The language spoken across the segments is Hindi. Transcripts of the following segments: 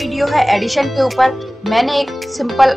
वीडियो है एडिशन के ऊपर, मैंने एक सिंपल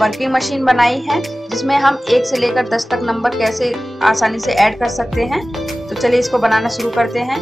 वर्किंग मशीन बनाई है, जिसमें हम एक से लेकर दस तक नंबर कैसे आसानी से ऐड कर सकते हैं। तो चलिए इसको बनाना शुरू करते हैं।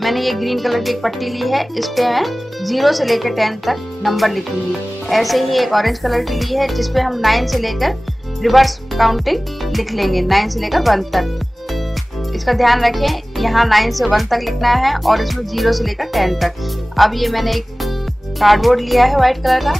मैंने ये ग्रीन कलर की एक पट्टी ली है, इस पे मैं ज़ीरो से लेकर टेन तक नंबर लिखूँगी। ऐसे ही एक ऑरेंज कलर की ली है जिसपे हम नाइन से लेकर रिवर्स काउंटिंग लिख लेंगे नाइन से लेकर वन तक। इसका ध्यान रखें, यहाँ नाइन से वन तक लिखना है और इसमें ज़ीरो से लेकर टेन तक। अब ये मैंने एक कार्डबोर्ड लिया है व्हाइट कलर का।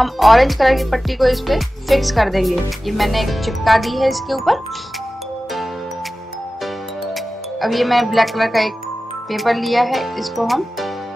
हम ऑरेंज कलर की पट्टी को इस पर फिक्स कर देंगे। ये मैंने चिपका दी है इसके ऊपर। अब ये मैंने ब्लैक कलर का एक पेपर लिया है इसको हम।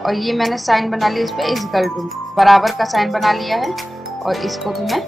और ये मैंने साइन बना लिया इस पर इस गल टू बराबर का साइन बना लिया है। और इसको भी मैं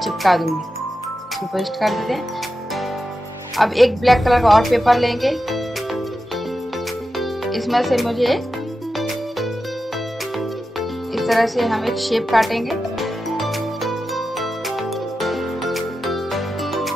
चिपका दूँगी। इसको पेस्ट कर देते हैं। अब एक ब्लैक कलर का और पेपर लेंगे। इसमें से मुझे इस तरह से हम एक शेप काटेंगे।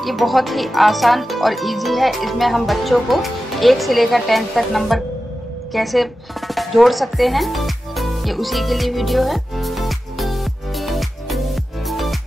ये बहुत ही आसान और इजी है। इसमें हम बच्चों को एक से लेकर टेंथ तक नंबर कैसे जोड़ सकते हैं, ये उसी के लिए वीडियो है।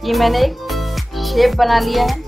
ये मैंने एक शेप बना लिया है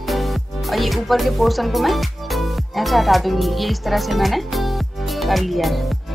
और ये ऊपर के पोर्शन को मैं ऐसे हटा दूँगी। ये इस तरह से मैंने कर लिया है।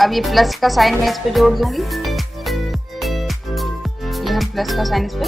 अब ये प्लस का साइन मैं इस पे जोड़ दूँगी। ये हम प्लस का साइन इस पे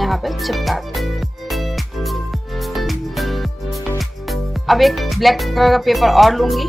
यहाँ पे चिपका दें अब एक ब्लैक कलर का पेपर और लूँगी,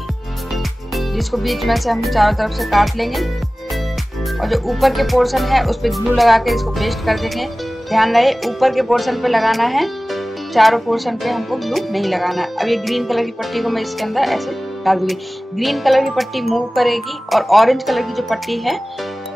जिसको बीच में से हम चारों तरफ़ से काट लेंगे। और जो ऊपर के पोर्शन है, उस पर ग्लू लगा के इसको पेस्ट कर देंगे। ध्यान रहे, ऊपर के पोर्शन पे लगाना है, चारों पोर्शन पे हमको ग्लू नहीं लगाना है। अब ये ग्रीन कलर की पट्टी को मैं इसके अंदर ऐसे डाल दूँगी। ग्रीन कलर की पट्टी मूव करेगी और ऑरेंज कलर की जो पट्टी है,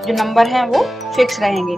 जो नंबर है वो फिक्स रहेंगे।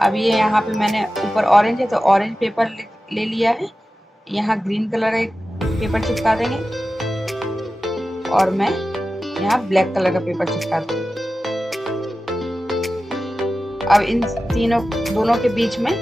अब ये यहाँ पे मैंने ऊपर ऑरेंज है तो ऑरेंज पेपर ले लिया है। यहाँ ग्रीन कलर एक पेपर चिपका देंगे। और मैं यहाँ ब्लैक कलर का पेपर चिपका दूँगी। अब इन तीनों, दोनों के बीच में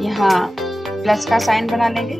यहाँ प्लस का साइन बना लेंगे।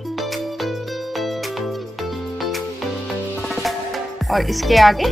और इसके आगे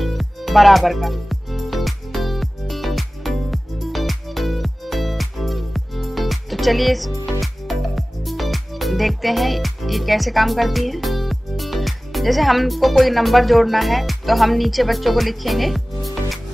बराबर का। तो चलिए देखते हैं ये कैसे काम करती है। जैसे हमको कोई नंबर जोड़ना है तो हम नीचे बच्चों को लिखेंगे।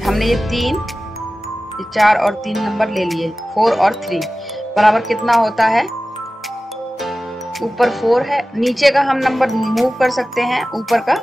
हमने ये तीन, ये चार और तीन नंबर ले लिए, फोर और थ्री। बराबर कितना होता है? ऊपर फोर है। नीचे का हम नंबर मूव कर सकते हैं, ऊपर का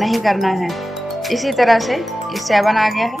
नहीं करना है। इसी तरह से ये सेवन आ गया है।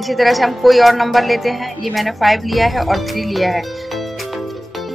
इसी तरह से हम कोई और नंबर लेते हैं। ये मैंने फाइव लिया है और थ्री लिया है।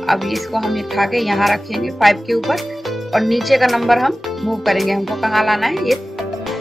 अब इसको हम उठा के यहाँ रखेंगे फाइव के ऊपर और नीचे का नंबर हम मूव करेंगे। हमको कहाँ लाना है? ये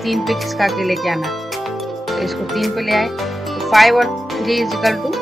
तीन पे खिसका के लेके आना है? तो इसको तीन पे ले आए। तो फाइव और थ्री इजिकल टू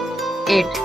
एट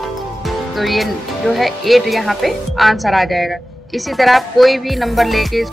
तो ये जो है एट यहाँ पे आंसर आ जाएगा। इसी तरह आप कोई भी नंबर लेके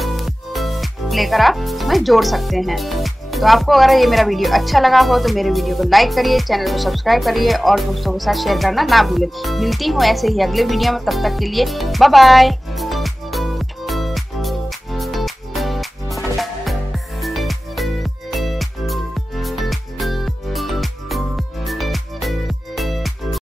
लेकर आप इसमें जोड़ सकते हैं। तो आपको अगर ये मेरा वीडियो अच्छा लगा हो तो मेरे वीडियो को लाइक करिए चैनल को सब्सक्राइब करिए और दोस्तों के साथ शेयर करना ना भूलें। मिलती हूँ ऐसे ही अगले वीडियो में, तब तक के लिए बाय बाय